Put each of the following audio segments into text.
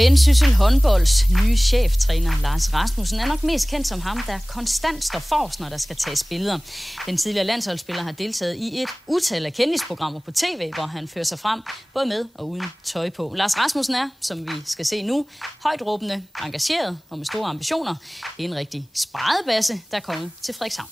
Vendsyssel håndbolds nye cheftræner Lars Rasmussen er nok mest kendt som ham, der konstant står forrest, når der skal tages billeder. Den tidligere landsholdsspiller har deltaget i et utal af kendisprogrammer på tv, hvor han fører sig frem både med og uden tøj på. Lars Rasmussen er, som vi skal se nu, højt råbende, engageret og med store ambitioner. Det er en rigtig spredebasse, der er kommet til Frederikshavn.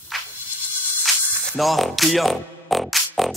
Nå, piger.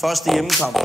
Første hjemmekamp.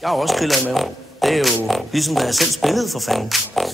Jeg har også kriller med. Det er jo ligesom, da jeg selv spillede for fanden.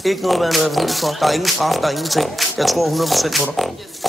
Ikke noget, hvad jeg er nervøs for. Der er ingen straf, der er ingenting. Jeg tror 100% på dig.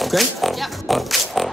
Okay? Ja. Godt,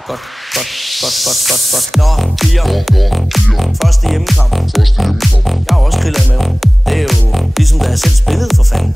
godt, godt, godt, godt, godt, godt. Nå, piger. Første hjemmekamp. Jeg har også kriller i maven. Det er jo ligesom, da jeg selv spillede for fanden.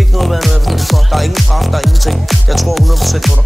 Ikke noget, hvad jeg er nervøs for. Der er ingen straf, der er ingenting. Jeg tror 100% på dig.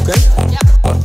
Okay? Ja. Godt,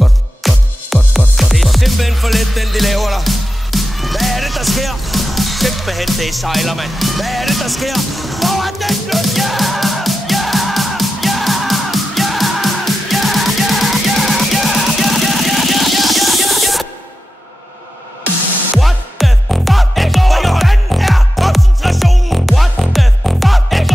godt, godt, godt, godt, godt, Det er godt. simpelthen for let, den de laver der. Hvad er det, der sker? Simpelthen, det sejler, mand. Hvad er det, der sker? Hvor er den nu? Ja!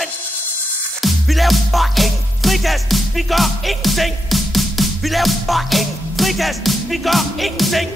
Stoppet? Vi laver bare ingen frikast. Vi gør ingenting. Vi laver bare ingen frikast. Vi gør ingenting.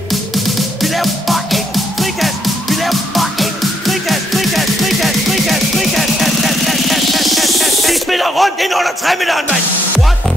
Vi laver bare ingen frikast. Vi laver bare ingen frikast. Frikast, frikast, frikast, frikast. Kast. De spiller rundt ind under 3 meteren, mand. What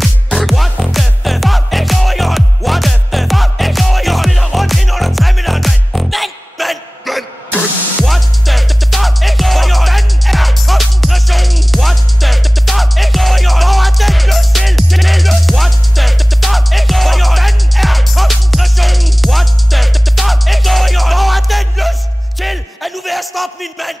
does not mean men.